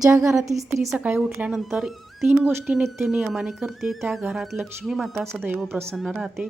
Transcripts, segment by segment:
ज्या घरातील स्त्री सकाळी उठल्यानंतर तीन गोष्टी नित्य नियमाने करते त्या घरात लक्ष्मी माता सदैव प्रसन्न राहते.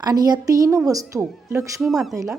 आणि या तीन वस्तू लक्ष्मी मातेला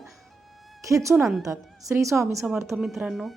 खेचून आणतात. श्री स्वामी समर्थ मित्रांनो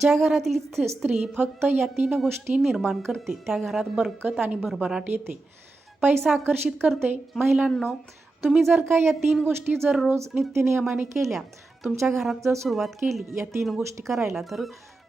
ज्या घरातील स्त्री फक्त या तीन गोष्टी निर्माण करते त्या घरात बरकत आणि भरभराट येते. पैसा आकर्षित करते. महिलांनो तुम्ही जर का या तीन गोष्टी जर रोज नित्यनियमाने केल्या तुमच्या घरात जर सुरुवात केली या तीन गोष्टी करायला तर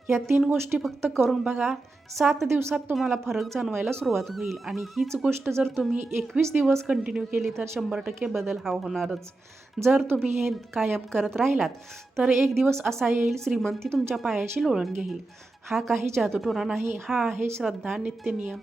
या तीन गोष्टी फक्त करून बघा. सात दिवसात तुम्हाला फरक जाणवायला सुरुवात होईल. आणि हीच गोष्ट जर तुम्ही एकवीस दिवस कंटिन्यू केली तर शंभर टक्के बदल हा होणारच. जर तुम्ही हे कायम करत राहिलात तर एक दिवस असा येईल श्रीमंती तुमच्या पायाशी लोळण घेईल. हा काही जादूटोरा नाही हा आहे श्रद्धा नित्यनियम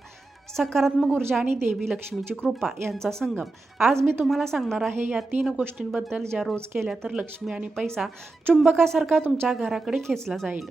सकारात्मक ऊर्जा आणि देवी लक्ष्मीची कृपा यांचा संगम. आज मी तुम्हाला सांगणार आहे या तीन गोष्टींबद्दल ज्या रोज केल्या तर लक्ष्मी आणि पैसा चुंबकासारखा तुमच्या घराकडे खेचला जाईल.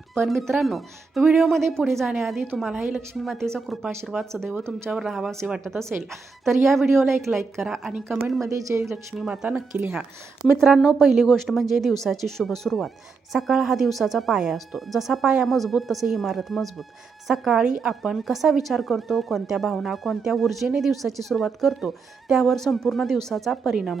पण मित्रांनो व्हिडिओमध्ये पुढे जाण्याआधी तुम्हालाही लक्ष्मी मातेचा कृपा आशीर्वाद सदैव तुमच्यावर राहावा असे वाटत असेल तर या व्हिडिओला एक लाईक करा आणि कमेंटमध्ये जय लक्ष्मी माता नक्की लिहा. मित्रांनो पहिली गोष्ट म्हणजे दिवसाची शुभ सुरुवात. सकाळ हा दिवसाचा पाया असतो. जसा पाया मजबूत तसे इमारत मजबूत. सकाळी आपण कसा विचार करतो कोणत्या भावना कोणत्या ऊर्जेने दिवसाची सुरुवात करतो त्यावर संपूर्ण दिवसाचा परिणाम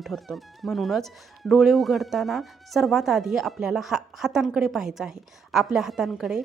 ठरतो. म्हणूनच डोळे उघडताना सर्वात आधी आपल्याला हा हातांकडे पाहायचं आहे. आपल्या हातांकडे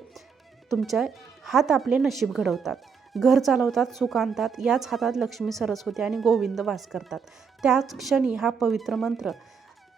तुमच्या हात आपले नशीब घडवतात. घर चालवतात सुख आणतात. याच हातात लक्ष्मी सरस्वती आणि गोविंद वास करतात. त्याच क्षणी हा पवित्र मंत्र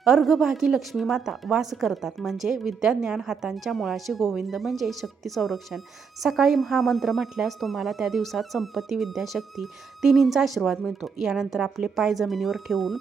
अर्घभागी लक्ष्मी माता वास करतात. म्हणजे विद्याज्ञान हातांच्या मुळाशी गोविंद म्हणजे शक्ती संरक्षण. सकाळी हा मंत्र म्हटल्यास तुम्हाला त्या दिवसात संपत्ती विद्याशक्ती तिन्हींचा आशीर्वाद मिळतो. यानंतर आपले पाय जमिनीवर ठेवून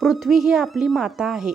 पृथ्वी ही आपली माता आहे.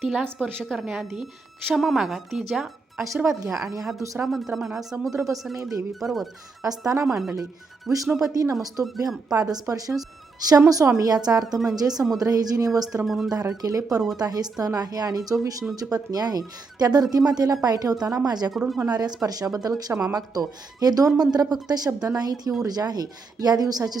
तिला स्पर्श करण्याआधी क्षमा मागा. तिच्या आशीर्वाद घ्या आणि हा दुसरा मंत्र म्हणा समुद्र बसने देवी पर्वत असताना मांडले. विष्णुपती नमस्तुभ्यम पादस्पर्शन शमस्वामी याचा अर्थ म्हणजे समुद्र हे जिने वस्त्र म्हणून धारण केले पर्वत आहे स्तन आहे आणि जो विष्णूची पत्नी आहे त्या धरती मातेला पाय ठेवताना माझ्याकडून होणाऱ्या स्पर्शाबद्दल क्षमा मागतो. हे दोन मंत्र फक्त शब्द नाहीत ही ऊर्जा आहे. या दिवसाची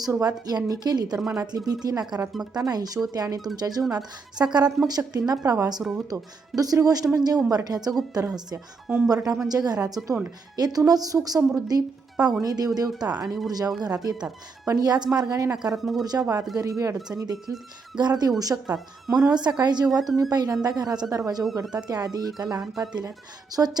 सुरुवात यांनी केली तर मनातली भीती नकारात्मकता नाहीशी होते आणि तुमच्या जीवनात सकारात्मक शक्तींना प्रवाह सुरू होतो. दुसरी गोष्ट म्हणजे उंबरठ्याचं गुप्त रहस्य. उंबरठा म्हणजे घराचं तोंड. येथूनच सुख समृद्धी पाहुणे देवदेवता आणि ऊर्जा घरात येतात. पण याच मार्गाने नकारात्मक ऊर्जा वाद गरिबी अडचणी देखील घरात येऊ शकतात. म्हणूनच सकाळी जेव्हा तुम्ही पहिल्यांदा घराचा दरवाजा उघडता त्याआधी एका लहान पातेल्यात स्वच्छ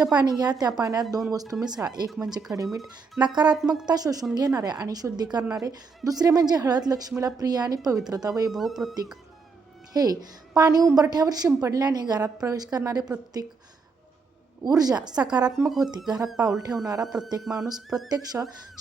पाणी घ्या. त्या पाण्यात दोन वस्तू मिसळा. एक म्हणजे खडेमीठ नकारात्मकता शोषून घेणारे आणि शुद्धी करणारे. दुसरे म्हणजे हळद लक्ष्मीला प्रिय आणि पवित्रता वैभव प्रतीक. हे पाणी उंबरठ्यावर शिंपडल्याने घरात प्रवेश करणारे प्रत्येक ऊर्जा सकारात्मक होते. घरात पाऊल ठेवणारा प्रत्येक माणूस प्रत्यक्ष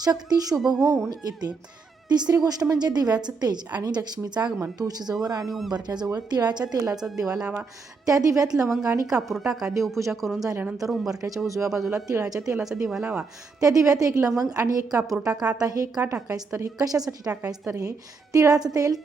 शक्ती शुभ होऊन येते. तिसरी गोष्ट म्हणजे दिव्याचं तेज आणि लक्ष्मीचं आगमन. तुळशीजवळ आणि उंबरठ्याजवळ तिळाच्या तेलाचा दिवा लावा. त्या दिव्यात लवंग आणि कापूर टाका. देवपूजा करून झाल्यानंतर उंबरठ्याच्या उजव्या बाजूला तिळाच्या तेलाचा दिवा लावा. त्या दिव्यात एक लवंग आणि एक कापूर टाका. आता हे का टाकायचं तर हे कशासाठी टाकायचं तर हे तिळाचं तेल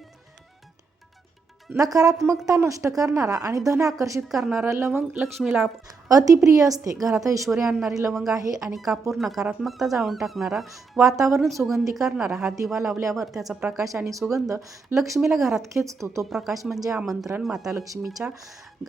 नकारात्मकता नष्ट करणारा आणि धन आकर्षित करणारा लवंग लक्ष्मीला अतिप्रिय असते. घरात ऐश्वर्य आणणारी लवंग आहे आणि कापूर नकारात्मकता जाळून टाकणारा वातावरण सुगंधी करणारा हा दिवा लावल्यावर त्याचा प्रकाश आणि सुगंध लक्ष्मीला घरात खेचतो. तो प्रकाश म्हणजे आमंत्रण. माता लक्ष्मीच्या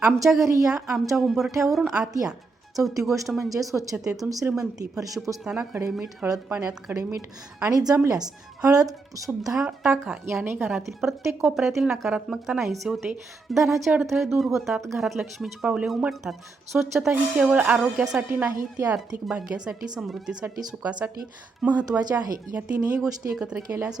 आमच्या घरी या आमच्या उंबरठ्यावरून आत या. चौथी गोष्ट म्हणजे स्वच्छतेतून श्रीमंती फरशी पुसताना खडे मीठ हळद पाण्यात खडे मीठ आणि जमल्यास हळद सुद्धा टाका. याने घरातील प्रत्येक कोपऱ्यातील नकारात्मकता नाहीसे होते. धनाचे अडथळे दूर होतात घरात लक्ष्मीची पावले उमटतात. स्वच्छता ही केवळ आरोग्यासाठी नाही ती आर्थिक भाग्यासाठी समृद्धीसाठी सुखासाठी महत्त्वाची आहे. या तीनही गोष्टी एकत्र केल्यास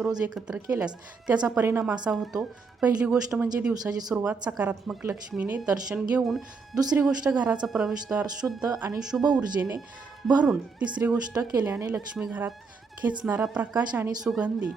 रोज एकत्र केल्यास त्याचा परिणाम असा होतो. पहिली गोष्ट म्हणजे दिवसाची सुरुवात सकारात्मक लक्ष्मीने दर्शन घेऊन दुसरी गोष्ट घराचा प्रवेशद्वार शुद्ध आणि शुभ ऊर्जेने भरून तिसरी गोष्ट केल्याने लक्ष्मी घरात खेचणारा प्रकाश आणि सुगंधी.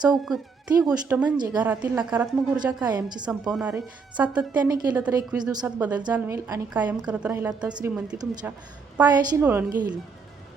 चौथी गोष्ट म्हणजे घरातील नकारात्मक ऊर्जा कायमची संपवणारे. सातत्याने केलं तर एकवीस दिवसात बदल जाणवेल आणि कायम करत राहिला तर श्रीमंती तुमच्या पायाशी लोळण घेईल.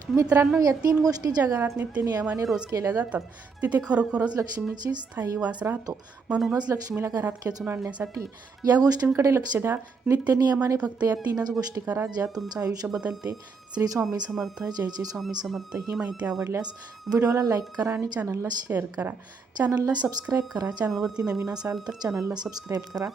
मित्रांनो या तीन गोष्टी ज्या घरात नित्य नियमाने रोज केल्या जातात. तिथे खरोखरच लक्ष्मीची स्थायी वास राहतो. म्हणूनच लक्ष्मीला घरात खेचून आणण्यासाठी या गोष्टींकडे लक्ष द्या. नित्य नियमाने फक्त या तीनच गोष्टी करा ज्या तुमचं आयुष्य बदलते. श्री स्वामी समर्थ जय जय स्वामी समर्थ ही माहिती आवडल्यास व्हिडिओला लाईक करा आणि चॅनलला शेअर करा. चॅनलला सबस्क्राईब करा. चॅनलवरती नवीन असाल तर चॅनलला सबस्क्राईब करा.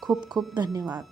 खूप खूप धन्यवाद.